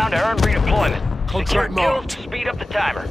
The to earn redeployment. Contract Secure marked. to speed up the timer.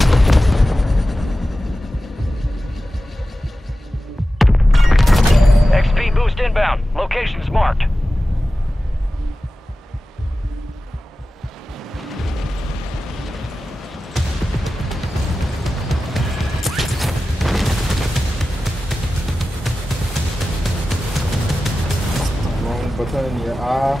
Button in your R.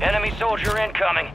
Enemy soldier incoming.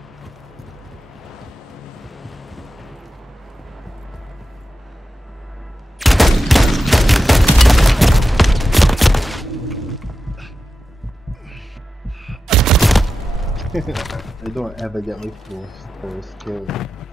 they don't ever get me first, first kill.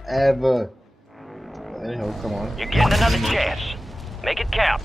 Ever. Anyhow, come on. You're getting another chance. Make it count.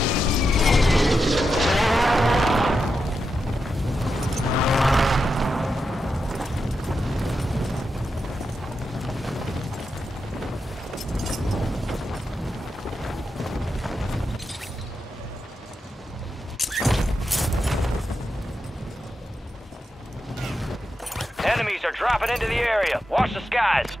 Are dropping into the area. Watch the skies.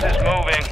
Gas is moving.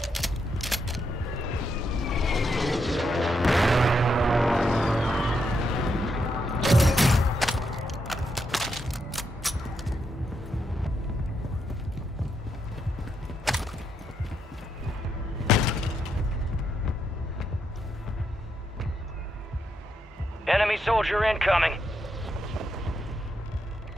Enemy soldier incoming.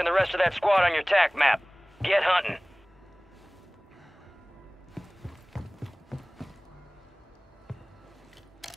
Marking the rest of that squad on your TAC map. Get hunting.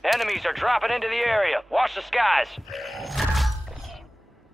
Enemies are dropping into the area. Watch the skies.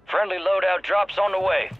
Friendly loadout drops on the way.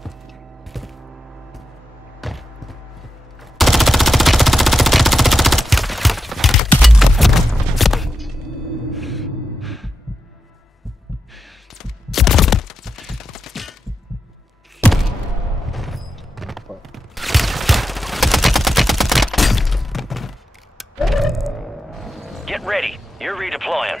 Ready. You're redeploying.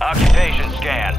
Occupation scan.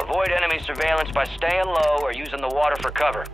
Avoid enemy surveillance by staying low or using the water for cover.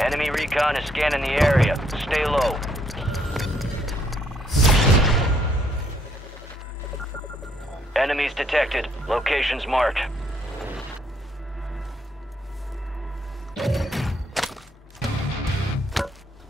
Enemy recon is scanning the area. Stay low. Enemies detected. Locations marked.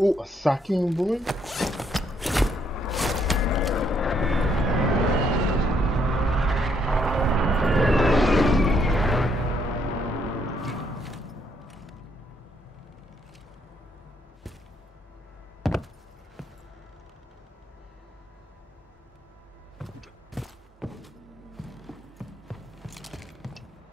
o a saque um boi.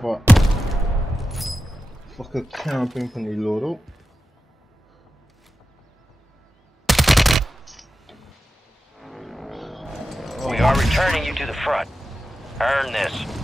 Fuck. Fucker camping van die loro. We are returning you to the front. Earn this.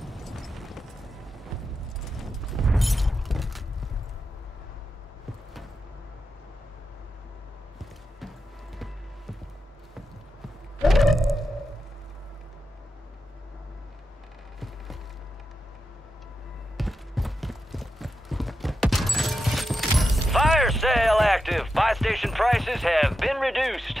Prices have been reduced.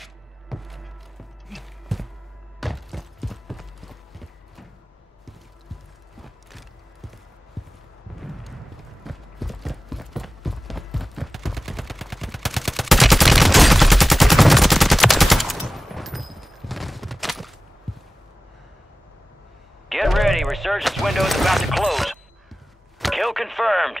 Confirmed.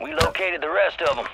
We located the rest of them.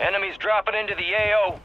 Enemies dropping into the AO.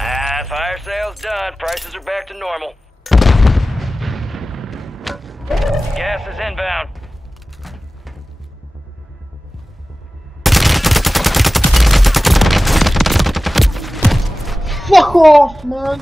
Ah, fire sale's done. Prices are back to normal. Gas is inbound. Fuck off, man!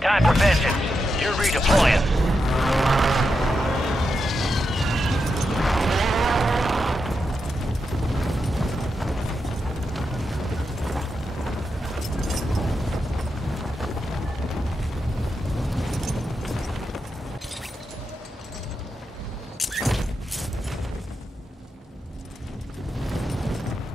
Time for vengeance. You're redeploying.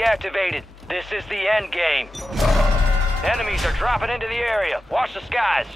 Deactivated. This is the end game. Enemies are dropping into the area. Watch the skies.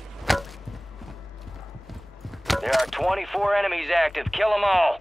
There are 24 enemies active. Kill them all.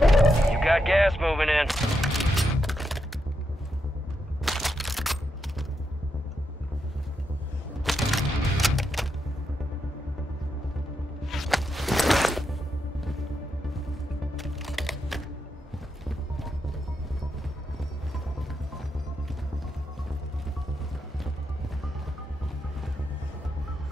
You gas moving in.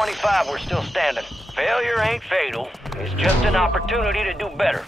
25, we're still standing. Failure ain't fatal. It's just an opportunity to do better.